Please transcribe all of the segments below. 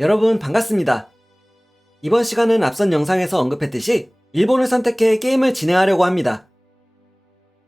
여러분 반갑습니다. 이번 시간은 앞선 영상에서 언급했듯이 일본을 선택해 게임을 진행하려고 합니다.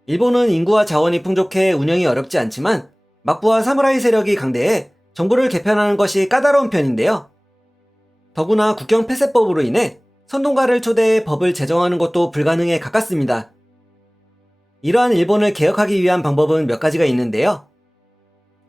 일본은 인구와 자원이 풍족해 운영이 어렵지 않지만 막부와 사무라이 세력이 강대해 정부를 개편하는 것이 까다로운 편인데요. 더구나 국경 폐쇄법으로 인해 선동가를 초대해 법을 제정하는 것도 불가능에 가깝습니다. 이러한 일본을 개혁하기 위한 방법은 몇 가지가 있는데요.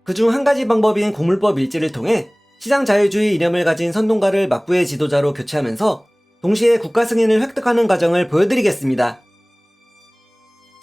그중 한 가지 방법인 고물법 일지를 통해 시장 자유주의 이념을 가진 선동가를 막부의 지도자로 교체하면서 동시에 국가 승인을 획득하는 과정을 보여드리겠습니다.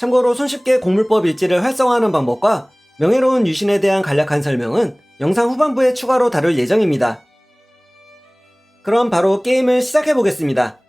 참고로 손쉽게 공물법 일지를 활성화하는 방법과 명예로운 유신에 대한 간략한 설명은 영상 후반부에 추가로 다룰 예정입니다. 그럼 바로 게임을 시작해 보겠습니다.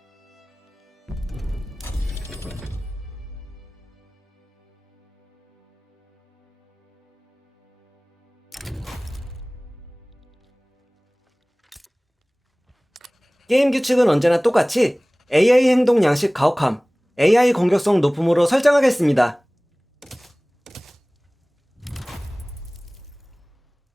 게임 규칙은 언제나 똑같이 AI 행동 양식 가혹함, AI 공격성 높음으로 설정하겠습니다.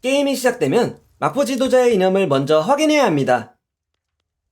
게임이 시작되면 막부 지도자의 이념을 먼저 확인해야 합니다.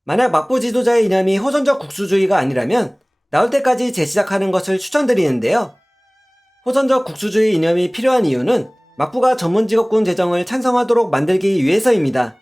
만약 막부 지도자의 이념이 호전적 국수주의가 아니라면 나올 때까지 재시작하는 것을 추천드리는데요. 호전적 국수주의 이념이 필요한 이유는 막부가 전문 직업군 제정을 찬성하도록 만들기 위해서입니다.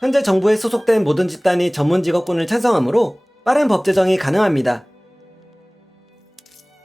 현재 정부에 소속된 모든 집단이 전문 직업군을 찬성하므로 빠른 법 제정이 가능합니다.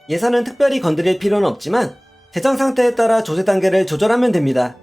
예산은 특별히 건드릴 필요는 없지만 재정 상태에 따라 조세 단계를 조절하면 됩니다.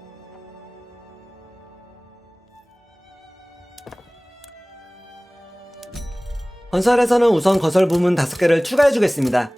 건설에서는 우선 건설 부문 5개를 추가해 주겠습니다.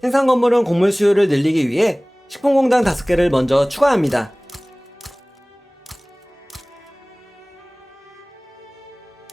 생산 건물은 곡물 수요를 늘리기 위해 식품공장 5개를 먼저 추가합니다.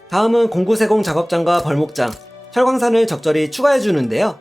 다음은 공구세공 작업장과 벌목장, 철광산을 적절히 추가해 주는데요.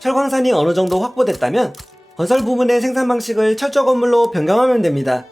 철광산이 어느 정도 확보됐다면 건설 부분의 생산 방식을 철저 건물로 변경하면 됩니다.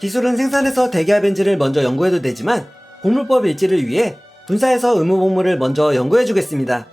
기술은 생산에서 대기업 벤지를 먼저 연구해도 되지만 곡물법 일지를 위해 군사에서 의무 복무를 먼저 연구해 주겠습니다.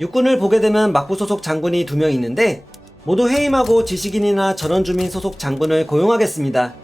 육군을 보게 되면 막부 소속 장군이 두 명 있는데 모두 해임하고 지식인이나 전원주민 소속 장군을 고용하겠습니다.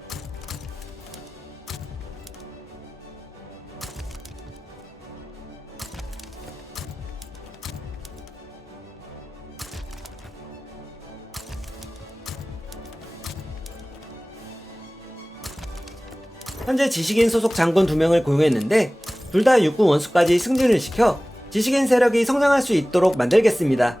지식인 소속 장군 두 명을 고용했는데 둘 다 육군 원수까지 승진을 시켜 지식인 세력이 성장할 수 있도록 만들겠습니다.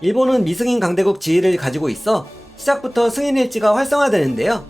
일본은 미승인 강대국 지위를 가지고 있어 시작부터 승인 일지가 활성화되는데요.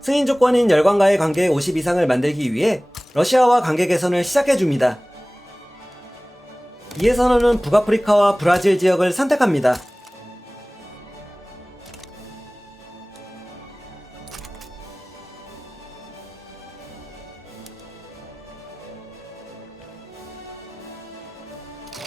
승인 조건인 열관과의 관계 50 이상을 만들기 위해 러시아와 관계 개선을 시작해줍니다. 이에 선언은 북아프리카와 브라질 지역을 선택합니다.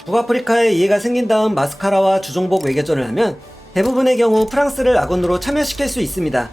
북아프리카에 이해가 생긴 다음 마스카라와 주종복 외교전을 하면 대부분의 경우 프랑스를 아군으로 참여시킬 수 있습니다.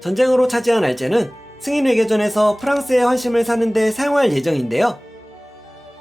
전쟁으로 차지한 알제는 승인 외교전에서 프랑스의 환심을 사는데 사용할 예정인데요.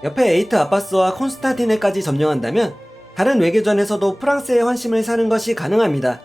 옆에 에이트 아바스와 콘스탄티네까지 점령한다면 다른 외교전에서도 프랑스의 환심을 사는 것이 가능합니다.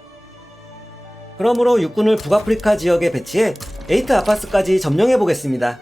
그러므로 육군을 북아프리카 지역에 배치해 에이트 아바스까지 점령해 보겠습니다.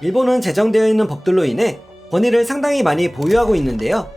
일본은 제정되어 있는 법들로 인해 권위를 상당히 많이 보유하고 있는데요.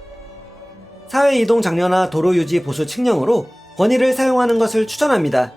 사회 이동 장려나 도로 유지 보수 측량으로 권위를 사용하는 것을 추천합니다.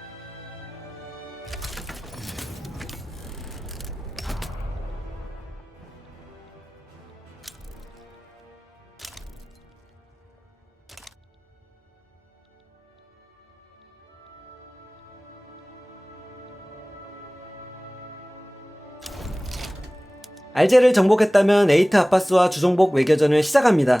알제를 정복했다면 에이트 아파스와 주종복 외교전을 시작합니다.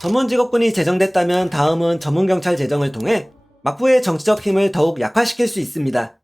전문 직업군이 제정됐다면 다음은 전문 경찰 제정을 통해 막부의 정치적 힘을 더욱 약화시킬 수 있습니다.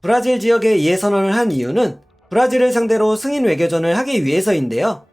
브라질 지역에 이해 선언을 한 이유는 브라질을 상대로 승인 외교전을 하기 위해서인데요.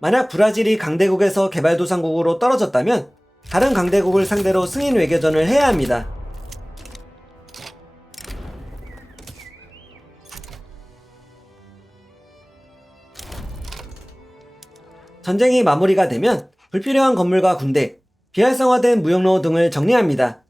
만약 브라질이 강대국에서 개발도상국으로 떨어졌다면 다른 강대국을 상대로 승인 외교전을 해야 합니다. 전쟁이 마무리가 되면 불필요한 건물과 군대, 비활성화된 무역로 등을 정리합니다.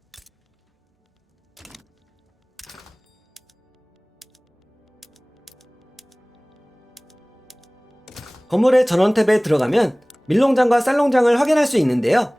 건물의 전원 탭에 들어가면 밀농장과 쌀농장을 확인할 수 있는데요.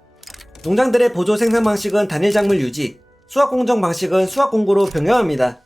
농장들의 보조 생산 방식은 단일 작물 유지, 수확 공정 방식은 수확 공구로 변경합니다.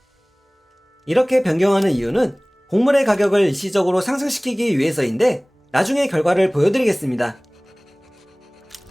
이렇게 변경하는 이유는 곡물의 가격을 일시적으로 상승시키기 위해서인데 나중에 결과를 보여드리겠습니다.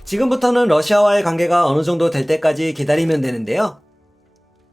지금부터는 러시아와의 관계가 어느 정도 될 때까지 기다리면 되는데요.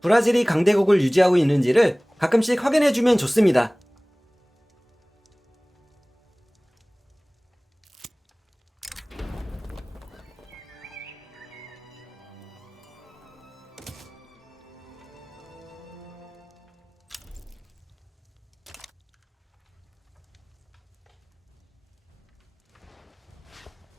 브라질이 강대국을 유지하고 있는지를 가끔씩 확인해주면 좋습니다.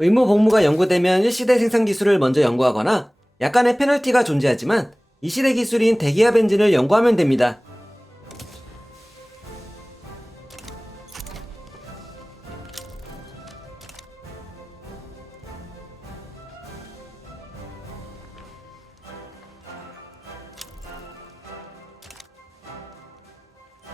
의무 복무가 연구되면 1시대 생산 기술을 먼저 연구하거나 약간의 페널티가 존재하지만 2시대 기술인 대기압 엔진을 연구하면 됩니다.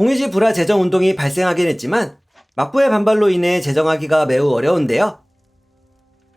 공유지 불화 제정 운동이 발생하긴 했지만 막부의 반발로 인해 제정하기가 매우 어려운데요.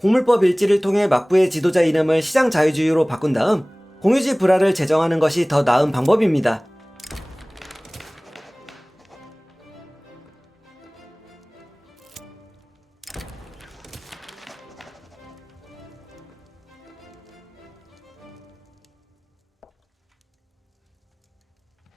공물법 일지를 통해 막부의 지도자 이름을 시장 자유주의로 바꾼 다음 공유지 불화를 제정하는 것이 더 나은 방법입니다.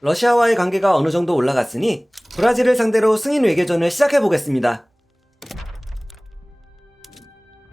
러시아와의 관계가 어느 정도 올라갔으니 브라질을 상대로 승인 외교전을 시작해 보겠습니다.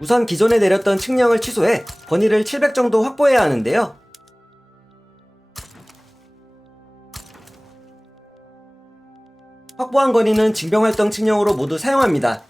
우선 기존에 내렸던 칙령을 취소해 권위를 700 정도 확보해야 하는데요. 확보한 권위는 징병활동 칙령으로 모두 사용합니다.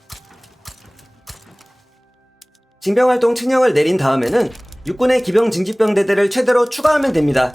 징병활동 칙령을 내린 다음에는 육군의 기병 징집병 대대를 최대로 추가하면 됩니다.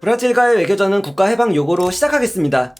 브라질과의 외교전은 국가 해방 요구로 시작하겠습니다.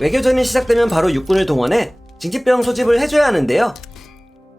외교전이 시작되면 바로 육군을 동원해 징집병 소집을 해줘야 하는데요.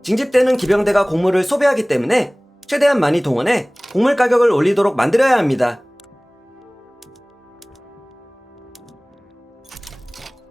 징집대는 기병대가 곡물을 소비하기 때문에 최대한 많이 동원해 곡물 가격을 올리도록 만들어야 합니다.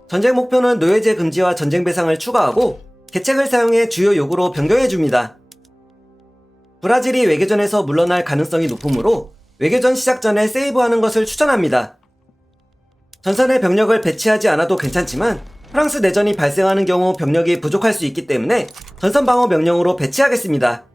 전쟁 목표는 노예제 금지와 전쟁 배상을 추가하고 계책을 사용해 주요 요구로 변경해줍니다. 브라질이 외교전에서 물러날 가능성이 높으므로 외교전 시작 전에 세이브하는 것을 추천합니다. 전선에 병력을 배치하지 않아도 괜찮지만 프랑스 내전이 발생하는 경우 병력이 부족할 수 있기 때문에 전선 방어 명령으로 배치하겠습니다.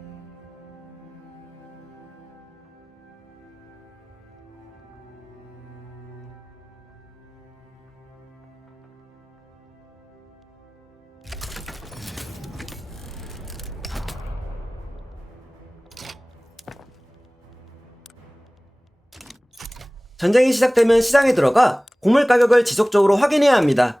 전쟁이 시작되면 시장에 들어가 곡물 가격을 지속적으로 확인해야 합니다.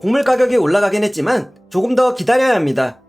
곡물 가격이 올라가긴 했지만 조금 더 기다려야 합니다.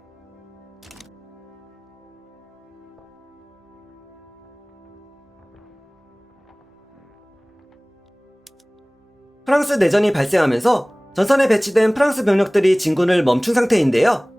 프랑스 내전이 발생하면서 전선에 배치된 프랑스 병력들이 진군을 멈춘 상태인데요.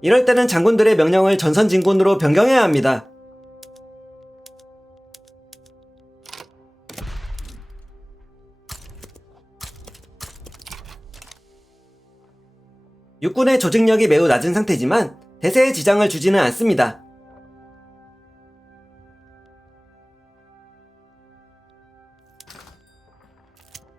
이럴 때는 장군들의 명령을 전선 진군으로 변경해야 합니다. 육군의 조직력이 매우 낮은 상태지만 대세에 지장을 주지는 않습니다.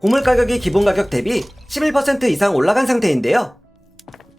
곡물 가격이 기본 가격 대비 11% 이상 올라간 상태인데요.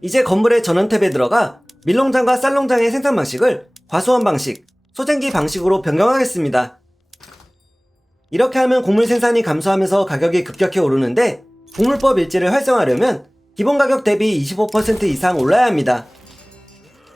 이제 건물의 전원 탭에 들어가 밀농장과 쌀농장의 생산 방식을 과수원 방식, 소쟁기 방식으로 변경하겠습니다. 이렇게 하면 곡물 생산이 감소하면서 가격이 급격히 오르는데 곡물법 일지를 활성화하려면 기본 가격 대비 25% 이상 올라야 합니다.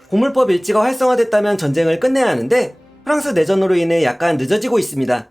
곡물법 일지가 활성화됐다면 전쟁을 끝내야 하는데 프랑스 내전으로 인해 약간 늦어지고 있습니다.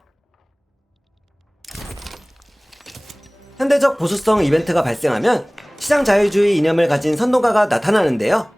현대적 보수성 이벤트가 발생하면 시장 자유주의 이념을 가진 선동가가 나타나는데요.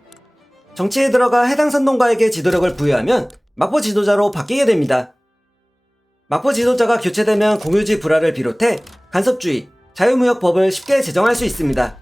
정치에 들어가 해당 선동가에게 지도력을 부여하면 막보 지도자로 바뀌게 됩니다. 막보 지도자가 교체되면 공유지 불화를 비롯해 간섭주의, 자유무역법을 쉽게 제정할 수 있습니다.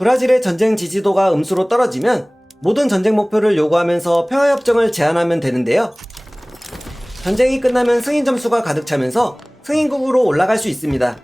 브라질의 전쟁 지지도가 음수로 떨어지면 모든 전쟁 목표를 요구하면서 평화협정을 제안하면 되는데요. 전쟁이 끝나면 승인 점수가 가득 차면서 승인국으로 올라갈 수 있습니다.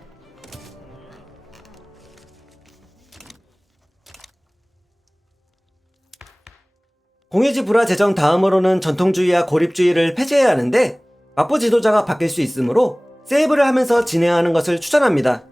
공유지 불화 제정 다음으로는 전통주의와 고립주의를 폐지해야 하는데 막부 지도자가 바뀔 수 있으므로 세이브를 하면서 진행하는 것을 추천합니다.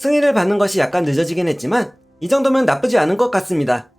승인을 받는 것이 약간 늦어지긴 했지만 이 정도면 나쁘지 않은 것 같습니다.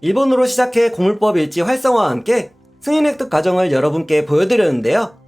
일본으로 시작해 고물법 일지 활성화와 함께 승인 획득 과정을 여러분께 보여드렸는데요.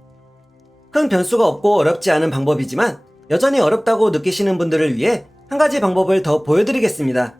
큰 변수가 없고 어렵지 않은 방법이지만 여전히 어렵다고 느끼시는 분들을 위해 한 가지 방법을 더 보여드리겠습니다.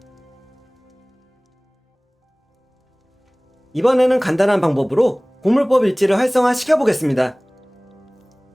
이번에는 간단한 방법으로 고물법 일지를 활성화 시켜보겠습니다.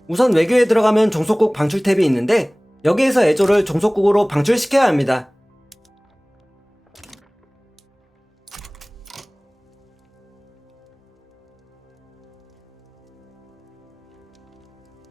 우선 외교에 들어가면 종속국 방출 탭이 있는데 여기에서 애조를 종속국으로 방출시켜야 합니다.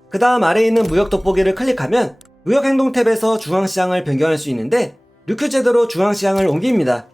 그 다음 아래에 있는 무역 돋보기를 클릭하면 무역 행동 탭에서 중앙시장을 변경할 수 있는데 류큐 제도로 중앙시장을 옮깁니다.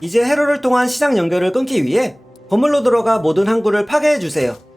이제 해로를 통한 시장 연결을 끊기 위해 건물로 들어가 모든 항구를 파괴해 주세요.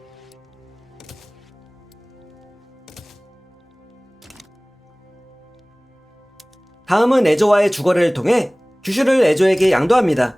다음은 에조와의 주거래를 통해 규슈를 에조에게 양도합니다.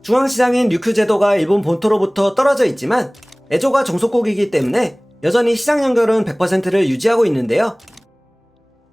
중앙시장인 류큐 제도가 일본 본토로부터 떨어져 있지만 에조가 종속국이기 때문에 여전히 시장 연결은 100%를 유지하고 있는데요.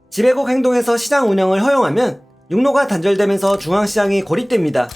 지배국 행동에서 시장 운영을 허용하면 육로가 단절되면서 중앙시장이 고립됩니다.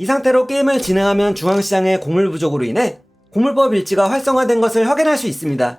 이 상태로 게임을 진행하면 중앙시장의 고물 부족으로 인해 고물법 일지가 활성화된 것을 확인할 수 있습니다.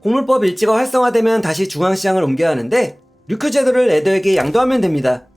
고물법 일지가 활성화되면 다시 중앙시장을 옮겨야 하는데 류크 제도를 레더에게 양도하면 됩니다.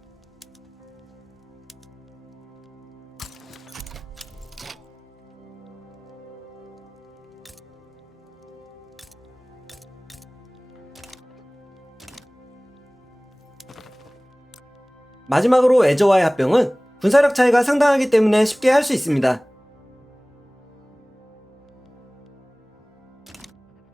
마지막으로 에저와의 합병은 군사력 차이가 상당하기 때문에 쉽게 할 수 있습니다.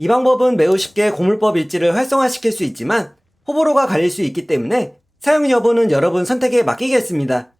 이 방법은 매우 쉽게 고물법 일지를 활성화시킬 수 있지만 호불호가 갈릴 수 있기 때문에 사용 여부는 여러분 선택에 맡기겠습니다.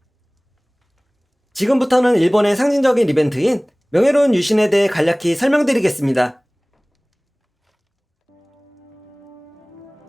지금부터는 일본의 상징적인 이벤트인 명예로운 유신에 대해 간략히 설명드리겠습니다.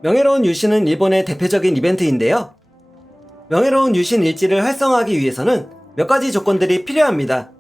명예로운 유신은 일본의 대표적인 이벤트인데요. 명예로운 유신 일지를 활성화하기 위해서는 몇 가지 조건들이 필요합니다.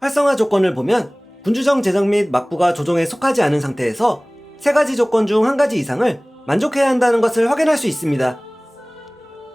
활성화 조건을 보면 군주정 재정 및 막부가 조정에 속하지 않은 상태에서 세 가지 조건 중 한 가지 이상을 만족해야 한다는 것을 확인할 수 있습니다.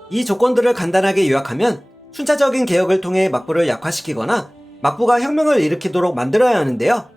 이 조건들을 간단하게 요약하면 순차적인 개혁을 통해 막부를 약화시키거나 막부가 혁명을 일으키도록 만들어야 하는데요.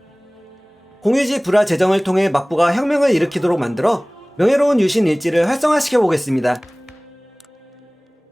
공유지 불화 재정을 통해 막부가 혁명을 일으키도록 만들어 명예로운 유신 일지를 활성화시켜 보겠습니다.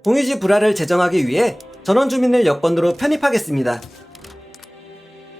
공유지 불화를 제정하기 위해 전원 주민을 여건으로 편입하겠습니다.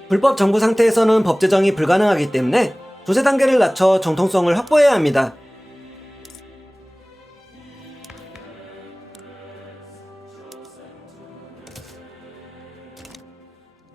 불법 정부 상태에서는 법 제정이 불가능하기 때문에 조세 단계를 낮춰 정통성을 확보해야 합니다.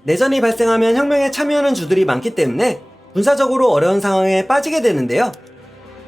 내전이 발생하면 혁명에 참여하는 주들이 많기 때문에 군사적으로 어려운 상황에 빠지게 되는데요.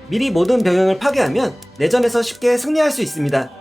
미리 모든 병영을 파괴하면 내전에서 쉽게 승리할 수 있습니다.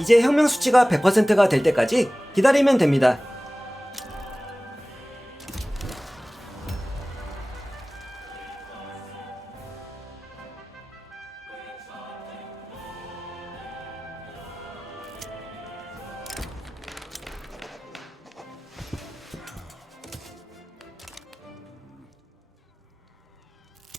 이제 혁명 수치가 100%가 될 때까지 기다리면 됩니다.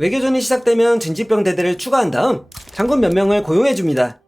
외교전이 시작되면 진지병 대대를 추가한 다음 장군 몇 명을 고용해줍니다.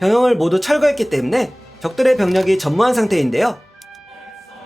병영을 모두 철거했기 때문에 적들의 병력이 전무한 상태인데요.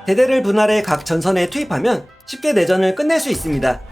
대대를 분할해 각 전선에 투입하면 쉽게 내전을 끝낼 수 있습니다.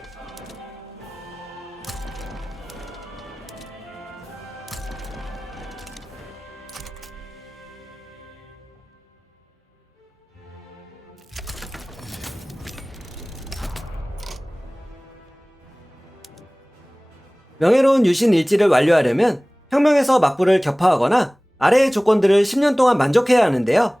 명예로운 유신 일지를 완료하려면 혁명에서 막부를 격파하거나 아래의 조건들을 10년 동안 만족해야 하는데요.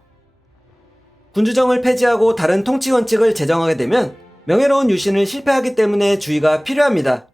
군주정을 폐지하고 다른 통치 원칙을 제정하게 되면 명예로운 유신을 실패하기 때문에 주의가 필요합니다.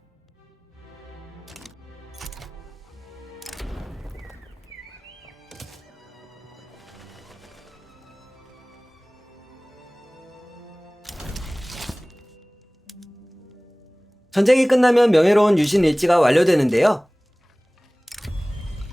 전쟁이 끝나면 명예로운 유신 일지가 완료되는데요.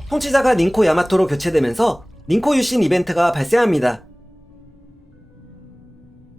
통치자가 닌코 야마토로 교체되면서 닌코 유신 이벤트가 발생합니다.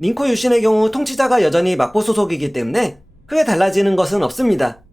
닌코 유신의 경우 통치자가 여전히 막보 소속이기 때문에 크게 달라지는 것은 없습니다.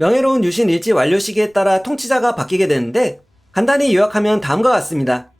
명예로운 유신 일지 완료 시기에 따라 통치자가 바뀌게 되는데 간단히 요약하면 다음과 같습니다.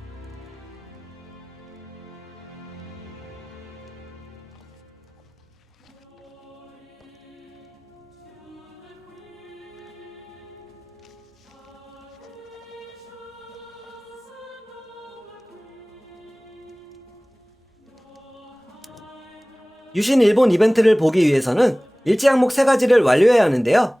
유신 일본 이벤트를 보기 위해서는 일지 항목 3가지를 완료해야 하는데요.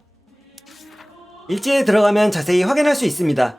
일지에 들어가면 자세히 확인할 수 있습니다.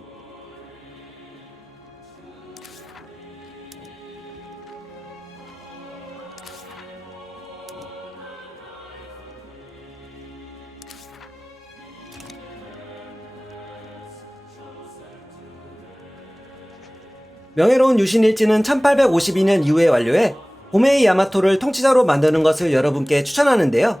명예로운 유신 일지는 1852년 이후에 완료해 고메이 야마토를 통치자로 만드는 것을 여러분께 추천하는데요.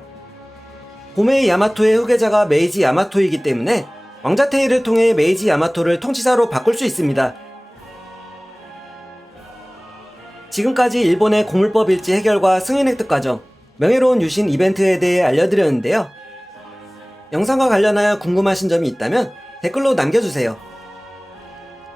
고메이 야마토의 후계자가 메이지 야마토이기 때문에 왕자 테이를 통해 메이지 야마토를 통치자로 바꿀 수 있습니다. 지금까지 일본의 고물법 일지 해결과 승인 획득 과정, 명예로운 유신 이벤트에 대해 알려드렸는데요. 영상과 관련하여 궁금하신 점이 있다면 댓글로 남겨주세요.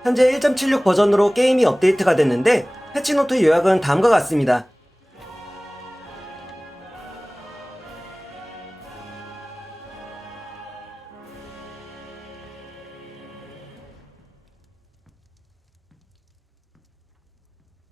현재 1.76 버전으로 게임이 업데이트가 됐는데 패치노트 요약은 다음과 같습니다.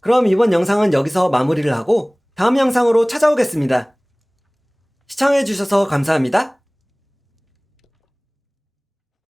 그럼 이번 영상은 여기서 마무리를 하고 다음 영상으로 찾아오겠습니다. 시청해주셔서 감사합니다.